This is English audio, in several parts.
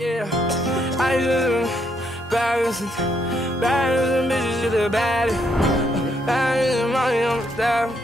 Yeah, I just balancing, balancing bitches to the baddest. Balancing money on the style.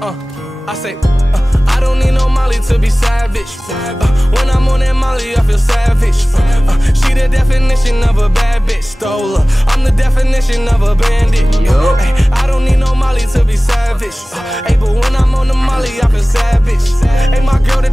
Uh, I say, uh, I don't need no Molly to be savage. Uh, when I'm on that Molly, I feel savage. Uh, she the definition of a bad bitch. Stole her. I'm the definition of a bandit. Ay, I don't need no Molly to be savage. Uh, ay, but when I'm on the Molly, I feel savage. Hey, my girl, the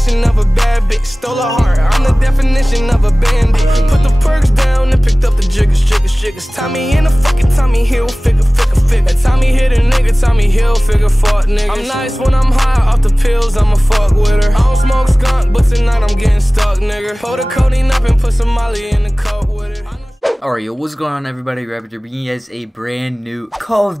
definition of a bad bitch. Stole her heart. I'm the definition of a bandit. Put the perks down and picked up the jiggers, jiggers, jiggers. Tommy in the fucking Tommy Hill, figure, figure, figure. Tommy hit a nigga, Tommy Hill, figure, fuck nigga. I'm nice when I'm high off the pills, I'ma fuck with her. I don't smoke skunk, but tonight I'm getting stuck, nigga. Pull the codeine up and put some Molly in the cup with it. Alright, yo, what's going on everybody? Rapid here bringing you guys a brand new Call of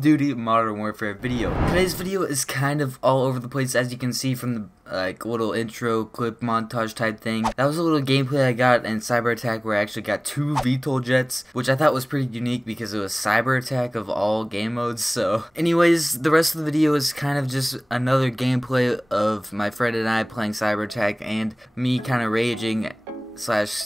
Duty Modern Warfare video. Today's video is kind of all over the place as you can see from the like little intro clip montage type thing. That was a little gameplay I got in Cyber Attack where I actually got two VTOL jets, which I thought was pretty unique because it was Cyber Attack of all game modes. So anyways, the rest of the video is kind of just another gameplay of my friend and I playing Cyber Attack and me kind of raging slash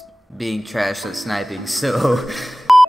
being trash at sniping. So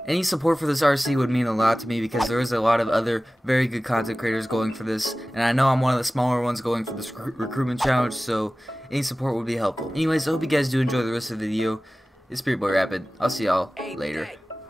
any support for this RC would mean a lot to me because there is a lot of other very good content creators going for this and I know I'm one of the smaller ones going for this rec recruitment challenge so any support would be helpful. Anyways, I hope you guys do enjoy the rest of the video. It's Spirit Boy Rapid. I'll see y'all later.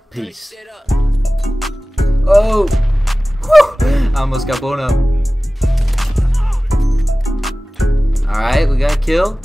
Peace. Oh! Whew! I almost got blown up. Alright, we got a kill.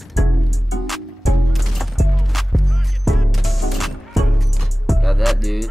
Dude.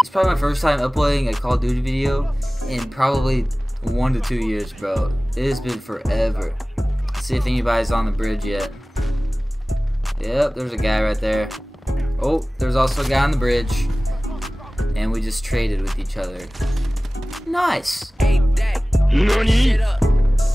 It's probably my first time uploading a Call of Duty video in probably one to two years, bro. It has been forever. Let's see if anybody's on the bridge yet. Yep, there's a guy right there. Oh, there's also a guy on the bridge. And we just traded with each other. Nice.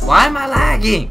Why am I lagging?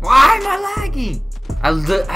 Why am I lagging? I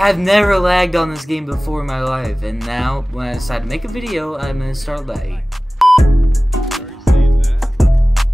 have never lagged on this game before in my life, and now when I decide to make a video, I'm gonna start lagging.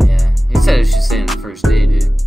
Yeah, he said it should say on the first day, dude.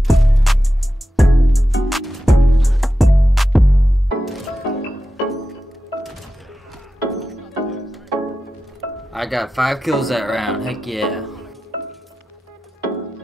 I got five kills that round. Heck yeah.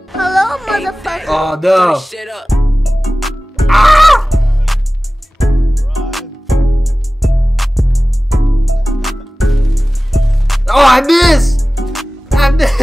Hello, motherfucker. Oh no. Ah! I missed! I missed!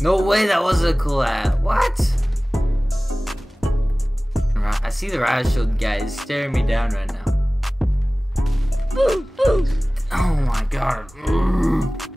no way that was a collab. What? I see the riot shield guy is staring me down right now. Oh my god.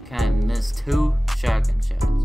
Kinda missed two shotgun shots.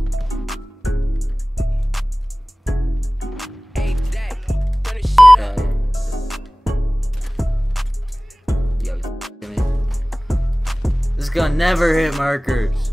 Gun never hit markers.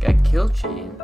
Got kill chain.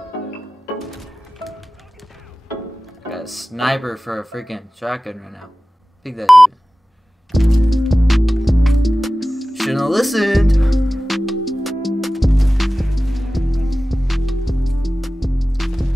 Got sniper for a freaking shotgun right now. Pick that shit. Shouldn't have listened.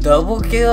Double kill.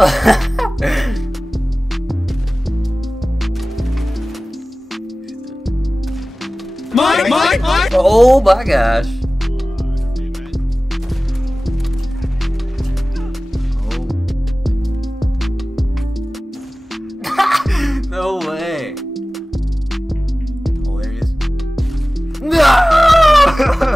Mike, Mike, Mike! oh my gosh.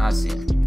ASEAN.